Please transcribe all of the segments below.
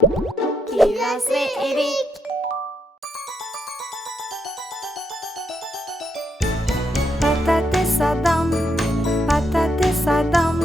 Kiraz ve erik. Patates adam, patates adam.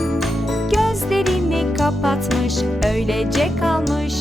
Gözlerini kapatmış, öylece kalmış.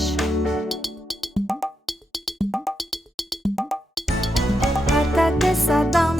Patates adam,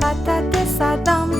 patates adam.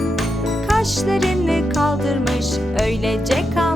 Kaşlarını kaldırmış, öylece kalmış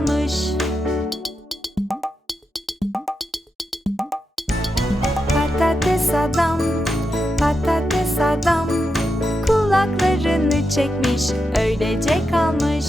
çekmiş, öylece kalmış.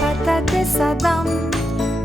Patates adam,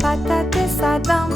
patates adam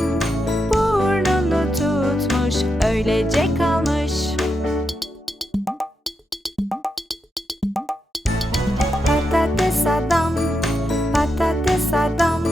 Burnunu tutmuş, öylece kalmış. Patates adam, patates adam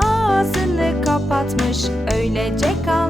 Ağzını kapatmış, öylece kalmış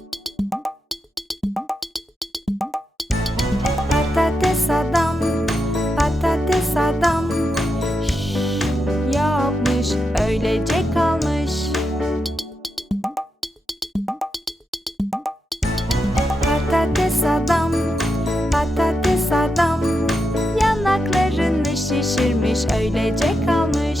şişirmiş, öylece kalmış.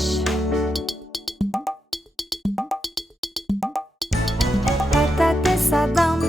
Patates adam,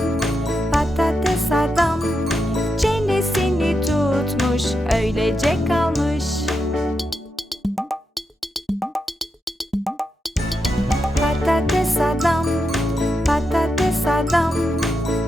patates adam Çenesini tutmuş, öylece kalmış. Patates adam, patates adam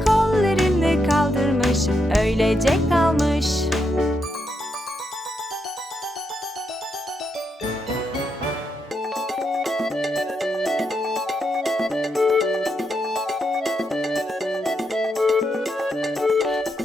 Kollarını kaldırmış, öylece kalmış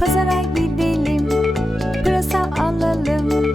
Pazara gidelim, pırasa alalım.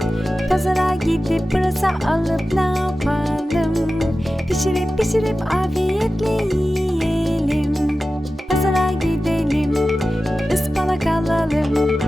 Pazara gidip pırasa alıp ne yapalım? Pişirip pişirip afiyetle yiyelim. Pazara gidelim, ıspanak alalım.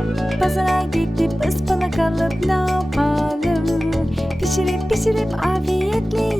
Pazara gidip ıspanak alıp ne yapalım? Pişirip pişirip afiyetle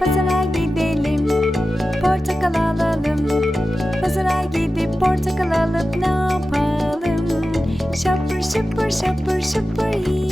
Pazara gidelim, portakal alalım. Pazara gidip portakal alıp ne yapalım? Şapır şapır şapır şapır yiyelim.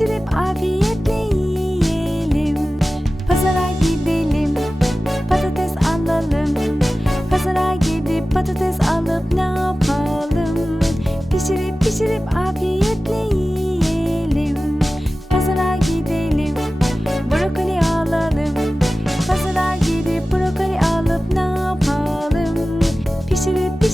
Pişirip pişirip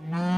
No.